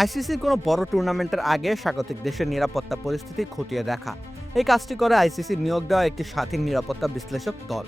আইসিসির কোনো বড় টুর্নামেন্টের আগে স্বাগতিক দেশের নিরাপত্তা পরিস্থিতি খতিয়ে দেখা। এই কাজটি করে আইসিসির নিয়োগ দেওয়া একটি স্বাধীন নিরাপত্তা বিশ্লেষক দল,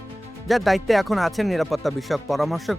যার দায়িত্বে এখন আছেন নিরাপত্তা বিষয়ক পরামর্শক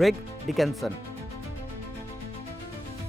রেগ ডিকেনসন।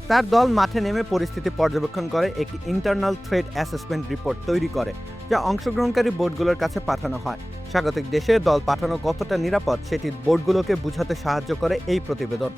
তার দল মাঠে নেমে পরিস্থিতি পর্যবেক্ষণ করে, একটি ইন্টারনাল থ্রেড অ্যাসেসমেন্ট রিপোর্ট তৈরি করে, যা অংশগ্রহণকারী বোর্ডগুলোর কাছে পাঠানো হয়। স্বাগতিক দেশে দল পাঠানো কতটা নিরাপদ, সেটি বোর্ডগুলোকে বুঝাতে সাহায্য করে এই প্রতিবেদন।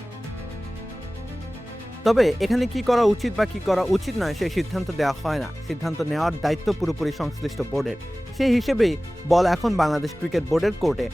তবে এখানে কি করা উচিত বা কি করা উচিত নয় সেই সিদ্ধান্ত দেওয়া হয় না। সিদ্ধান্ত নেওয়ার দায়িত্ব পুরোপুরি সংশ্লিষ্ট বোর্ডের। সেই হিসেবেই বল এখন বাংলাদেশ ক্রিকেট বোর্ডের কোর্টে।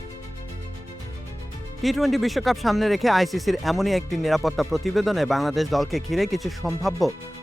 টি টোয়েন্টি বিশ্বকাপ সামনে রেখে আইসিসির এমনই একটি নিরাপত্তা প্রতিবেদনে বাংলাদেশ দলকে ঘিরে কিছু সম্ভাব্য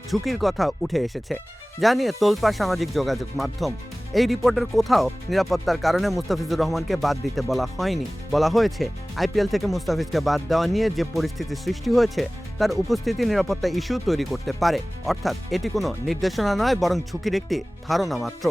ঝুঁকির কথা উঠে এসেছে, যা নিয়ে তোলপাড় সামাজিক যোগাযোগ মাধ্যম। এই রিপোর্টের কোথাও নিরাপত্তার কারণে মুস্তাফিজুর রহমানকে বাদ দিতে বলা হয়নি। বলা হয়েছে, আইপিএল থেকে মুস্তাফিজকে বাদ দেওয়া নিয়ে যে পরিস্থিতি সৃষ্টি হয়েছে তার উপস্থিতি নিরাপত্তা ইস্যু তৈরি করতে পারে। অর্থাৎ এটি কোনো নির্দেশনা নয় বরং ঝুঁকির একটি ধারণা মাত্র।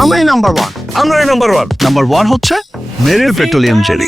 আমরাই নাম্বার ওয়ান আমরাই নাম্বার ওয়ান নাম্বার ওয়ান হচ্ছে মেরিল পেট্রোলিয়াম জেলি।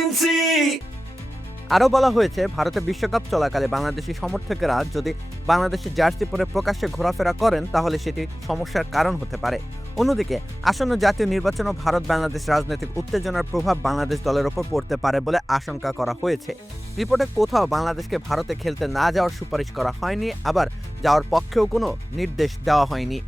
আরও বলা হয়েছে, ভারতে বিশ্বকাপ চলাকালে বাংলাদেশি সমর্থকেরা যদি বাংলাদেশি জার্সি পরে প্রকাশ্যে ঘোরাফেরা করেন, তাহলে সেটি সমস্যার কারণ হতে পারে। অন্যদিকে, আসন্ন জাতীয় নির্বাচন ও ভারত বাংলাদেশ রাজনৈতিক উত্তেজনার প্রভাব বাংলাদেশ দলের ওপর পড়তে পারে বলে আশঙ্কা করা হয়েছে। রিপোর্টে কোথাও বাংলাদেশকে ভারতে খেলতে না যাওয়ার সুপারিশ করা হয়নি, আবার যাওয়ার পক্ষেও কোনো নির্দেশ দেওয়া হয়নি।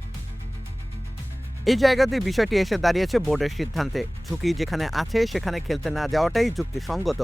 এই জায়গাতেই বিষয়টি এসে দাঁড়িয়েছে বোর্ডের সিদ্ধান্তে। ঝুঁকি যেখানে আছে, সেখানে খেলতে না যাওয়াটাই যুক্তিসঙ্গত।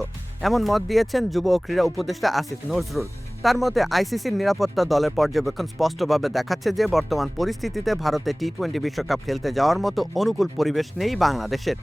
এমন মত দিয়েছেন যুব ও ক্রীড়া উপদেষ্টা আসিফ নজরুল। তার মতে, আইসিসির নিরাপত্তা দলের পর্যবেক্ষণ স্পষ্টভাবে দেখাচ্ছে যে বর্তমান পরিস্থিতিতে ভারতে টি টোয়েন্টি বিশ্বকাপ খেলতে যাওয়ার মতো অনুকূল পরিবেশ নেই বাংলাদেশের।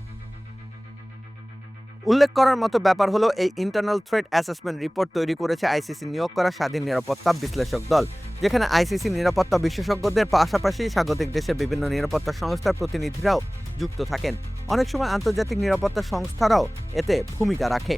উল্লেখ করার মতো ব্যাপার হলো, এই ইন্টারনাল থ্রেড অ্যাসেসমেন্ট রিপোর্ট তৈরি করেছে আইসিসি নিয়োগ করা স্বাধীন নিরাপত্তা বিশ্লেষক দল, যেখানে আইসিসি নিরাপত্তা বিশেষজ্ঞদের পাশাপাশি স্বাগতিক দেশের বিভিন্ন নিরাপত্তা সংস্থার প্রতিনিধিরাও যুক্ত থাকেন। অনেক সময় আন্তর্জাতিক নিরাপত্তা সংস্থারাও এতে ভূমিকা রাখে।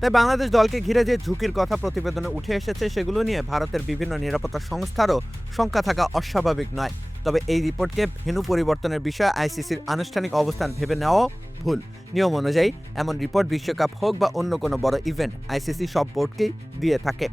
তাই বাংলাদেশ দলকে ঘিরে যে ঝুঁকির কথা প্রতিবেদনে উঠে এসেছে, সেগুলো নিয়ে ভারতের বিভিন্ন নিরাপত্তা সংস্থারও শঙ্কা থাকা অস্বাভাবিক নয়। তবে এই রিপোর্টকে ভেনু পরিবর্তনের বিষয়ে আইসিসির আনুষ্ঠানিক অবস্থান ভেবে নেওয়াও ভুল। নিয়ম অনুযায়ী, এমন রিপোর্ট বিশ্বকাপ হোক বা অন্য কোনো বড় ইভেন্ট, আইসিসি সব বোর্ডকেই দিয়ে থাকে।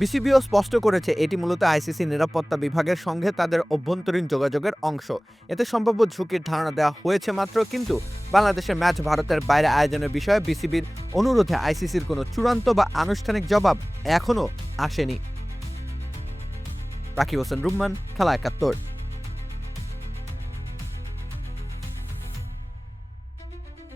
বিসিবিও স্পষ্ট করেছে, এটি মূলত আইসিসি নিরাপত্তা বিভাগের সঙ্গে তাদের অভ্যন্তরীণ যোগাযোগের অংশ। এতে সম্ভাব্য ঝুঁকির ধারণা দেওয়া হয়েছে মাত্র, কিন্তু বাংলাদেশের ম্যাচ ভারতের বাইরে আয়োজনের বিষয়ে বিসিবির অনুরোধে আইসিসির কোনো চূড়ান্ত বা আনুষ্ঠানিক জবাব এখনও আসেনি। রাকিব হোসেন, রুম্মান, খেলা একাত্তর।